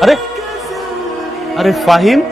আরে আরে ফাহিম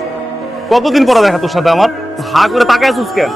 কতদিন পরে দেখা তোর সাথে আমার? হা করে তাকায় আছিস কেন?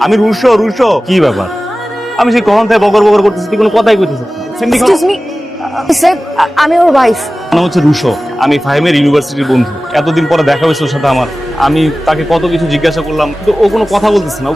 আমি রুশো রুশো। কি ব্যাপার? আমি সেই কখন থেকে বগর বগর করতেছি তুই কোনো কথাই কইতেছিস। এক্সকিউজ মি স্যার আমি ওর ওয়াইফ নাম হচ্ছে রুশো। আমি ফাহিমের ইউনিভার্সিটির বন্ধু। এতদিন পরে দেখা হয়েছে ওর সাথে আমার। আমি তাকে কত কিছু জিজ্ঞাসা করলাম কিন্তু ও কোনো কথা বলতেছে না।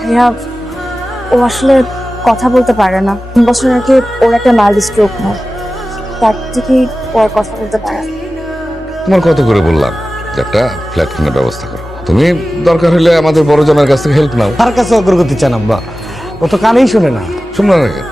ও- আসলে কথা বলতে পারে না। তিন বছর আগে ওর একটা মাইল্ড স্ট্রোক হয়। তার থেকেই ও আর কথা বলতে পারে না। তোমার কত করে বললাম যে একটা ফ্ল্যাট কেনার ব্যবস্থা করো। তুমি দরকার হলে আমাদের বড় জামাইয়ের কাছ থেকে হেল্প নাও। তার কাছে অগ্রগতি চান আব্বা ও তো কানেই শুনে না। শুনলো না কেন?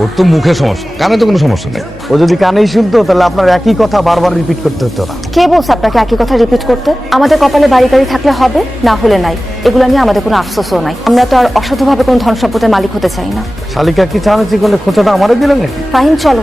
ওর তো মুখে সমস্যা। কানে তো কোনো সমস্যা নেই। ও যদি কানেই শুনতো তাহলে আপনার একই কথা বারবার রিপিট করতে হতো না। কে বলছে আপনাকে একই কথা রিপিট করতে? আমাদের কপালে বাড়ি গাড়ি থাকলে হবে না হলে নাই। এগুলো নিয়ে আমাদের কোনো আফসোসও নাই। আমরা তো আর অসাধুভাবে কোনো ধন সম্পদের মালিক হতে চাই না। শালিকা কি চানাচি করলে খোঁচাটা আমারে দিলে নাকি? ফাহিম চলো।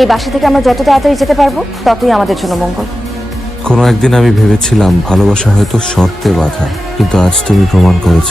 এই বাসা থেকে আমরা যত তাড়াতাড়ি যেতে পারব ততই আমাদের জন্য মঙ্গল। কোনো একদিন আমি ভেবেছিলাম ভালোবাসা হয়তো শর্তে বাধা কিন্তু আজ তুমি প্রমাণ করেছ।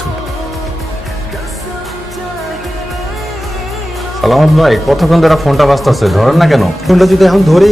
সালামত ভাই কতক্ষণ ধরে ফোনটা বাজতেছে? ধরেন না কেন? ফোনটা যদি এখন ধরি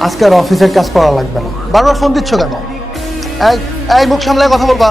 আজকে আর অফিসের কাজ করা লাগবে না। বারবার ফোন দিচ্ছ কেন? এই এই মুখ সামলায় কথা বলবা।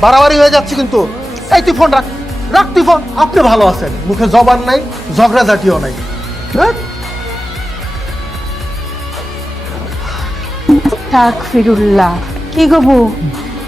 বাড়াবাড়ি হয়ে যাচ্ছে কিন্তু। এই তুই ফোন রাখ। রাখ তুই ফোন। আপনি ভালো আছেন। মুখে জবান নাই ঝগড়া জাতীয় নাই। হ্যাঁ? তাক ফিরুল্লাহ। কি গো বউ?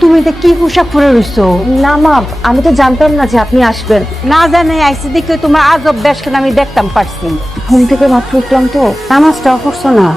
তুমি তো কি পোশাক পরে রইছো? না মা আমি তো জানতাম না যে আপনি আসবেন। না জানে আইসি দেখে তোমার আজব বেশখান আমি দেখতাম পারছি। ঘুম থেকে মাত্র উঠলাম তো। নামাজটাও করছ না?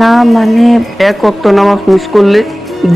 না মানে এক অক্ত নামাজ মিস করলে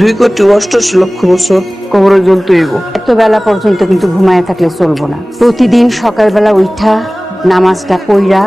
দুই কোটি অষ্টাশি লক্ষ বছর কবরে জ্বলতে হইব। এত বেলা পর্যন্ত কিন্তু ঘুমায় থাকলে চলবো না। প্রতিদিন সকালবেলা উঠা নামাজটা পইরা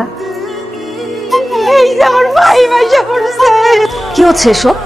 কি হচ্ছে এসব?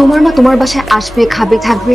তোমার মা তোমার বাসায় আসবে খাবে থাকবে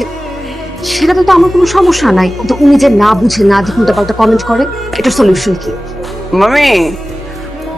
সেটাতে তো আমার কোনো সমস্যা নাই। কিন্তু উনি যে না বুঝে না দেখুন পাল্টা কমেন্ট করে এটার সলিউশন কি? মামি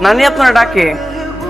নানি আপনার ডাকে।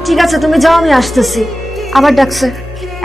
ঠিক আছে তুমি যাও আমি আসতেছি। আবার ডাকছে।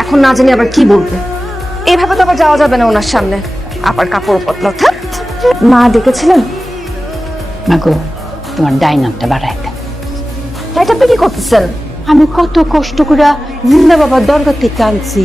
এখন না জানি আবার কি বলবে। এইভাবে তো আবার যাওয়া যাবে না ওনার সামনে। আবার কাপড় পতলা থাক। মা ডেকেছিলেন? মাগো তোমার ডাইনামটা দাও এটা আপনি কি করতেছেন? আমি কত কষ্ট করে জিন্দা বাবার দরগা থেকে আনছি।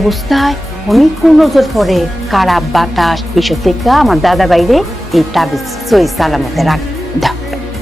অবস্থায় অনেক নজর পরে খারাপ বাতাস। এসব থেকে আমার দাদা বাইরে এই তাবিজ সই সালামতে রাখ। দাও,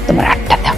তোমার আটটা দাও।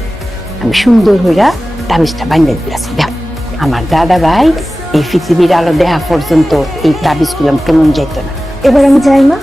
আমি সুন্দর হইরা তাবিজটা বানিয়ে দিয়েছি দাও, আমার দাদা ভাই এই পৃথিবীর আলো দেহা পর্যন্ত এই তাবিজ গুলাম কেমন যাইত না। এবার আমি যাই, মা।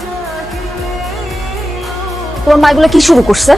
তোমার মা এগুলো কি শুরু করছে?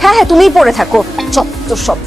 হ্যাঁ হ্যাঁ তুমিই পড়ে থাকো। চত্ব সব।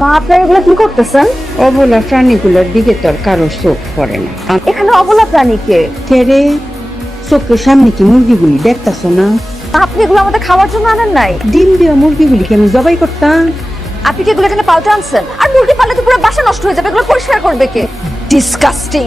আপনার এগুলো কি করতেছেন? অবলা প্রাণীগুলোর দিকে তোর কারও চোখ পড়ে না। এখানে অবলা প্রাণীকে চোখের সামনে কি মুরগিগুলি দেখতাছ না? আপনি এগুলো আমাদের খাওয়ার জন্য আনেন নাই? ডিম দেওয়া মুরগিগুলিকে আমি জবাই করতাম। আপনি কি এগুলো এখানে পাল্টে আনছেন? আর মুরগি পাললে তো পুরো বাসা নষ্ট হয়ে যাবে এগুলো পরিষ্কার করবে কে? ডিসকাস্টিং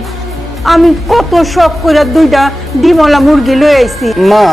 আমি কত শখ করে দুইটা ডিমলা মুরগি লয়ে আইছি। মা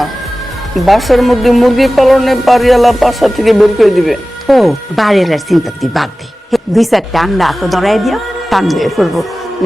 বাসার মধ্যে মুরগি পালনে বাড়িওয়ালা বাসা থেকে বের করে দিবে। ও বাড়ির চিন্তা তুই বাদ দে। দুই চারটা আন্ডা তো ধরাই দিও টান দিয়ে করব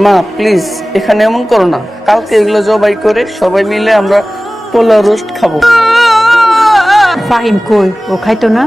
মা প্লিজ এখানে এমন করো না। কালকে এগুলো জবাই করে সবাই মিলে আমরা পোলা রোস্ট খাব। ফাহিম কই? ও খাইতো না?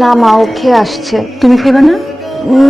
না মা ও খেয়ে আসছে। তুমি খাইবে না?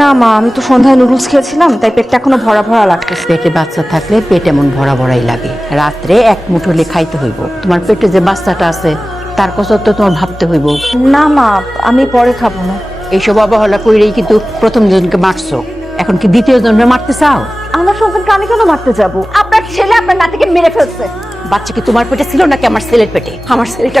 না মা আমি তো সন্ধ্যায় নুডলস খেয়েছিলাম তাই পেটটা এখনও ভরা ভরা লাগতেছে। পেটে বাচ্চা থাকলে পেট এমন ভরা ভরাই লাগে। রাত্রে এক মুঠো হলে খাইতে হইব। তোমার পেটে যে বাচ্চাটা আছে তার কথা তো তোমার ভাবতে হইব। না মা আমি পরে খাব না। এইসব অবহেলা কইরেই কিন্তু প্রথম জনকে মারছো। এখন কি দ্বিতীয় জনকে মারতে চাও? আমার সন্তানকে আমি কেন মারতে যাব? আপনার ছেলে আপনার নাতিকে মেরে ফেলছে। বাচ্চা কি তোমার পেটে ছিল নাকি আমার ছেলের পেটে? আমার ছেলেটা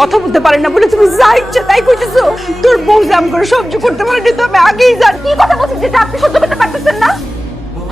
কথা বলতে পারে না বলে তুমি যা ইচ্ছা তাই কইতেছো। তোর বউ জাম করে সহ্য করতে পারেনি তো আমি আগেই জানি। কি কথা বলছিস যেটা আপনি সহ্য করতে পারতেছেন না?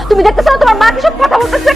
তুমি দেখতেছো না তোমার মা কি সব কথা বলতেছে?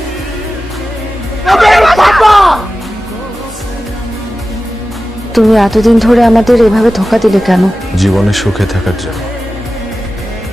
তুমি এতদিন ধরে আমাদের এভাবে ধোকা দিলে কেন? জীবনে সুখে থাকার জন্য।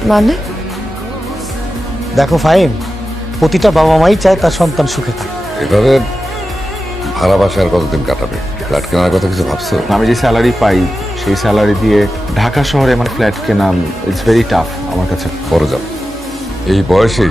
মানে? দেখো ফাইন প্রতিটা বাবা মাই চায় তার সন্তান সুখে থাকে। এভাবে ভাড়া আর কতদিন কাটাবে? ফ্ল্যাট কেনার কথা কিছু ভাবছ? আমি যে স্যালারি পাই সেই স্যালারি দিয়ে ঢাকা শহরে আমার ফ্ল্যাট কেনা ইটস ভেরি টাফ আমার কাছে। বড় যাও এই বয়সেই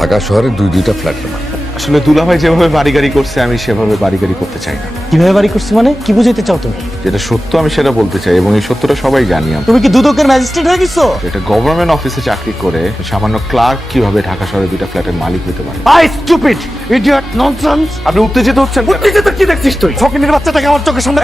ঢাকা শহরে দুই দুইটা ফ্ল্যাট নেবা আসলে দুলাভাই যেভাবে বাড়ি গাড়ি করছে আমি সেভাবে বাড়ি গাড়ি করতে চাই না। কীভাবে বাড়ি করছি মানে? কি বুঝাইতে চাও তুমি? যেটা সত্য আমি সেটা বলতে চাই এবং এই সত্যটা সবাই জানি আমি। তুমি কি দুদকের ম্যাজিস্ট্রেট হয়ে গেছো? এটা গভর্নমেন্ট অফিসে চাকরি করে সামান্য ক্লার্ক কীভাবে ঢাকা শহরে দুইটা ফ্ল্যাটের মালিক হতে পারে? আই স্টুপিড ইডিয়ট ননসেন্স আপনি উত্তেজিত হচ্ছেন উত্তেজিত কি দেখছিস তুই? ফকিনের বাচ্চাটাকে আমার চোখের সামনে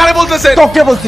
কারে বলতেছে তোকে বলছি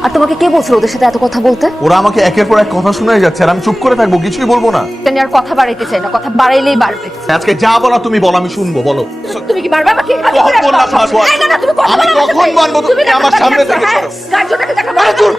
আর তোমাকে কে বলছিল ওদের সাথে এত কথা বলতে ওরা আমাকে একের পর এক কথা শোনাই যাচ্ছে আর আমি চুপ করে থাকব কিছুই বলব না এটা নিয়ে আর কথা বাড়াইতে চাই না কথা বাড়াইলেই বাড়বে আজকে যা বলা তুমি বলো আমি শুনব বলো তুমি কি মারবে আমাকে কখন বললাম মারবো? এই না, না, তুমি কথা আমি বলো না কখন আমাকে। মারবো? তুমি না আমার কথা সামনে থেকে হ্যাঁ? সরো। গার্জনটাকে দেখা মারো, দূর।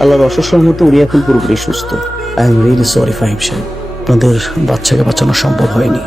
আল্লাহর অসুস্থর মতো উনি এখন পুরোপুরি সুস্থ I am really sorry Fahim সাহেব আপনাদের বাচ্চাকে বাঁচানো সম্ভব হয়নি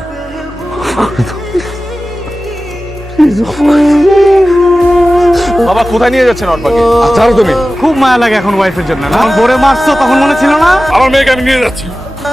বাবা কোথায় নিয়ে যাচ্ছেন অর্পাকে ছাড়ো তুমি। খুব মায়া লাগে এখন ওয়াইফের জন্য না? ভোরে মারছো তখন মনে ছিল না? আমার মেয়েকে আমি নিয়ে যাচ্ছি।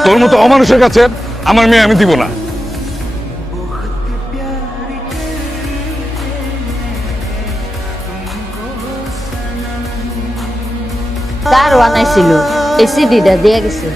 তোর মতো অমানুষের কাছে আমার মেয়ে আমি দিব না। তার বানাইছিল এসিডিটা দিয়ে গেছে।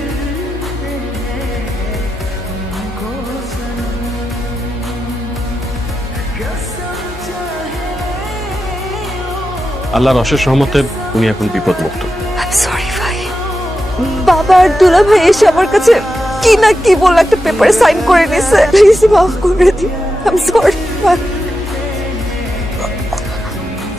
আল্লাহর অশেষ সহমতে উনি এখন বিপদ মুক্ত সরি ভাই। বাবা আর দুলা ভাই এসে আমার কাছে কি না কি বলে একটা পেপারে সাইন করে নিছে প্লিজ মাফ করে দিন আই এম সরি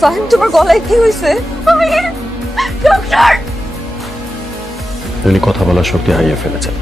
ফাহিম তোমার গলায় কি হয়েছে? ডক্টর উনি কথা বলার শক্তি হারিয়ে ফেলেছেন।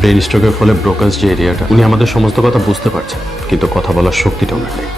ব্রেন স্ট্রোকের ফলে ব্রোকাস যে এরিয়াটা উনি আমাদের সমস্ত কথা বুঝতে পারছেন কিন্তু কথা বলার শক্তিটা ওনার নেই।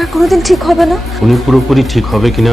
আর কোনোদিন ঠিক হবে না? উনি পুরোপুরি ঠিক হবে কিনা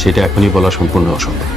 সেটা এখনই বলা সম্পূর্ণ অসম্ভব।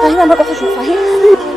ফাহিম আমার কথা শোনো ফাহিম।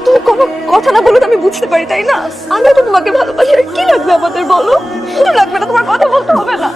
তুমি কোনো কথা না বলে তো আমি বুঝতে পারি তাই না? আমিও তো তোমাকে ভালোবাসি আর কি লাগবে আমাদের বলো? কিছু লাগবে না তোমার কথা বলতে হবে না।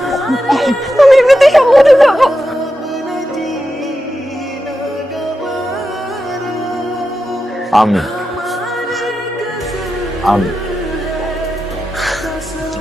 আমি। আমি।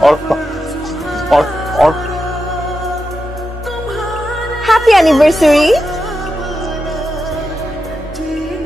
অর্পা অর- অর- হ্যাপি অ্যানিভার্সারি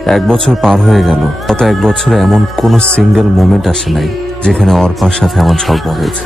এক বছর পার হয়ে গেল। গত এক বছরে এমন কোনো সিঙ্গেল মোমেন্ট আসে নাই যেখানে অর্পার সাথে আমার স্বল্প হয়েছে।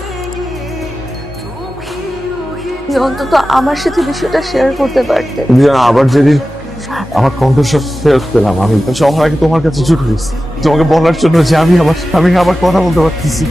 অন্তত আমার সাথে বিষয়টা শেয়ার করতে পারতে। তুমি আবার যেদিন আমার কণ্ঠস্বর ফেরত পেলাম আমি। সবার আগে তোমার কাছে ছুটে গেছি তোমাকে বলার জন্য যে আমি আমার আমি আবার কথা বলতে পারতেছি।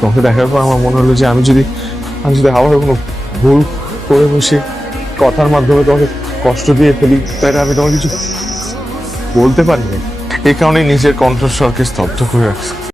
তোমাকে দেখার পর আমার মনে হলো যে আমি যদি আমি যদি আবার কোনো ভুল করে বসে কথার মাধ্যমে তোমাকে কষ্ট দিয়ে ফেলি, তাহলে আমি তোমার কিছু বলতে পারি না এই কারণে নিজের কণ্ঠস্বরকে স্তব্ধ করে রাখছি।